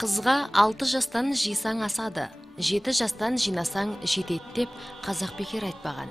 қызға алты жастан жисаң асады жеті жастан жинасаң жетеді деп қазақ бекер айтпаған.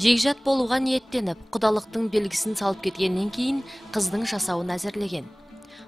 Жекжат болуға ниеттеніп құдалықтың белгісін салып кеткеннен кейін қыздың жасауын әзірлеген.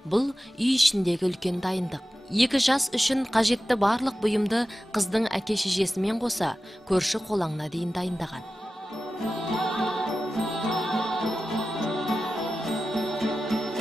Бұл үй ішіндегі үлкен дайындық. Екі жас үшін қажетті барлық бұйымды қыздың әке шешесімен қоса көрші қолаңна дейін дайындаған.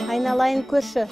Айналайын көрші.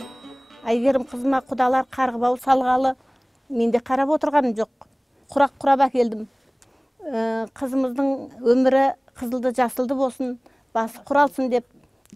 Әйгерім қызыма құдалар қарғыбау салғалы мен де қарап отырғаным жоқ. Құрақ құрап әкелдім. Ә, қызымыздың өмірі қызылды жасылды болсын басы құралсын деп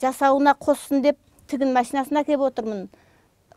жасауына қоссын деп тігін машинасын әкеліп отырмын.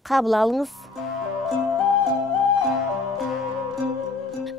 Қабыл алыңыз.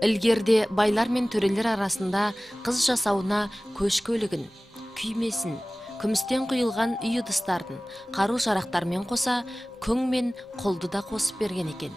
Ілгерде байлар мен төрелер арасында қыз жасауына көш көлігін күймесін күмістен құйылған үй ыдыстарын қару жарақтармен қоса күң мен құлды да қосып берген екен.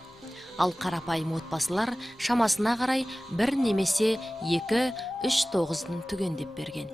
Ал қарапайым отбасылар шамасына қарай бір немесе екі үш тоғызын түгендеп берген.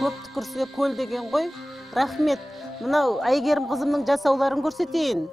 Көп түкірсе көл деген ғой. Рахмет. Мынау әйгерім қызымның жасауларын көрсетейін.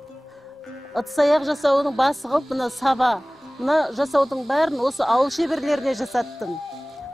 Ыдыс аяқ жасауының басы қылып мына саба. Мына жасаудың бәрін осы ауыл шеберлеріне жасаттым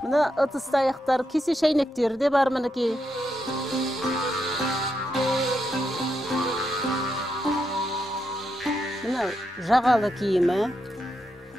мына ыдыс аяқтар кесе шәйнектері де бар мінекей. Мынау жағалы киімі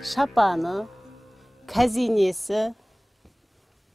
шапаны кәзинесі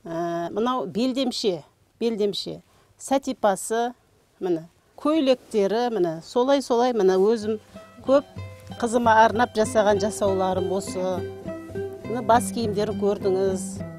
ә, мынау белдемше белдемше сәтипасы міне көйлектері міне солай солай міне өзім көп қызыма арнап жасаған жасауларым осы. Міне бас киімдерін көрдіңіз.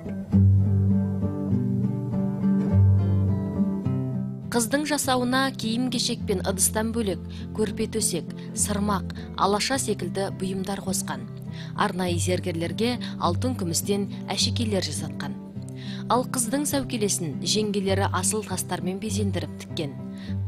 Қыздың жасауына киім кешек пен ыдыстан бөлек көрпе төсек сырмақ алаша секілді бұйымдар қосқан. Арнайы зергерлерге алтын күмістен әшекейлер жасатқан. Ал қыздың сәукелесін жеңгелері асыл тастармен безендіріп тіккен.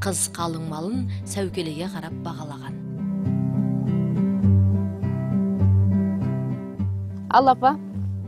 Қыз қалың малын сәукелеге қарап бағалаған. Ал апа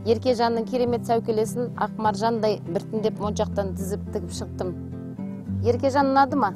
еркежанның керемет сәукелесін ақмаржандай біртіндеп моншақтан тізіп тігіп шықтым. Еркежан ұнады ма?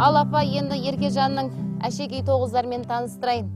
Ал апа енді еркежанның әшекей тоғыздарымен таныстырайын.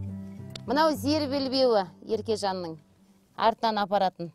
Мынау зер белбеуі еркежанның артынан апаратын.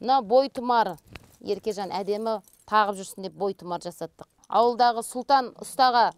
Мына бой тұмары. Еркежан әдемі тағып жүрсін деп бой тұмар жасаттық. Ауылдағы сұлтан ұстаға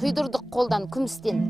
құйдырдық қолдан күмістен.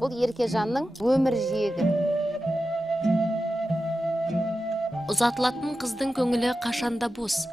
Бұл еркежанның өмір жиегі. Ұзатылатын қыздың көңілі қашанда бос.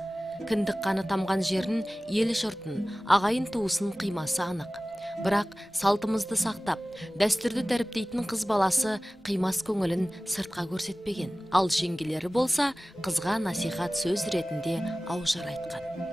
Кіндік қаны тамған жерін ел жұртын ағайын туысын қимасы анық. Бірақ салтымызды сақтап дәстүрді дәріптейтін қыз баласы қимас көңілін сыртқа көрсетпеген. Ал жеңгелері болса қызға насихат сөз ретінде аужар айтқан.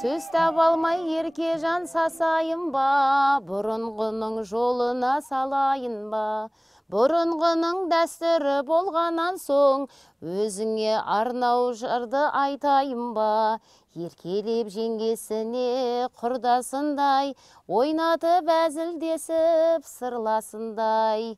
Сөз таба алмай еркежан сасайын ба? Бұрынғының жолына салайын ба? Бұрынғының дәстүрі болғаннан соң өзіңе арнау жырды айтайын ба? Еркелеп жеңгесіне құрдасындай ойнатып әзілдесіп сырласындай.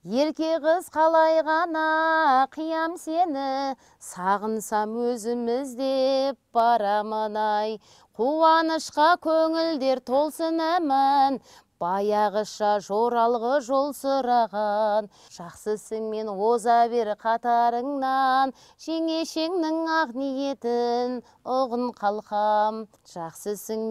Ерке қыз қалай ғана қиям сені сағынсам өзіміз деп барамын ай. Қуанышқа көңілдер толсын әмін баяғыша жоралғы жол сұраған. Жақсысың мен оза бер қатарыңнан жеңешеңнің ақ ниетін ұғын қалқам. Жақсысың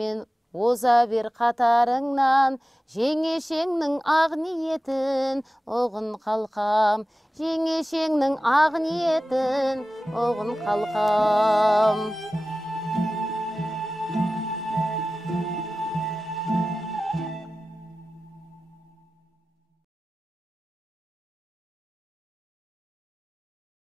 мен оза бер қатарыңнан жеңешеңнің ақ ниетін ұғын қалқам. Жеңешеңнің ақ ниетін ұғын қалқам.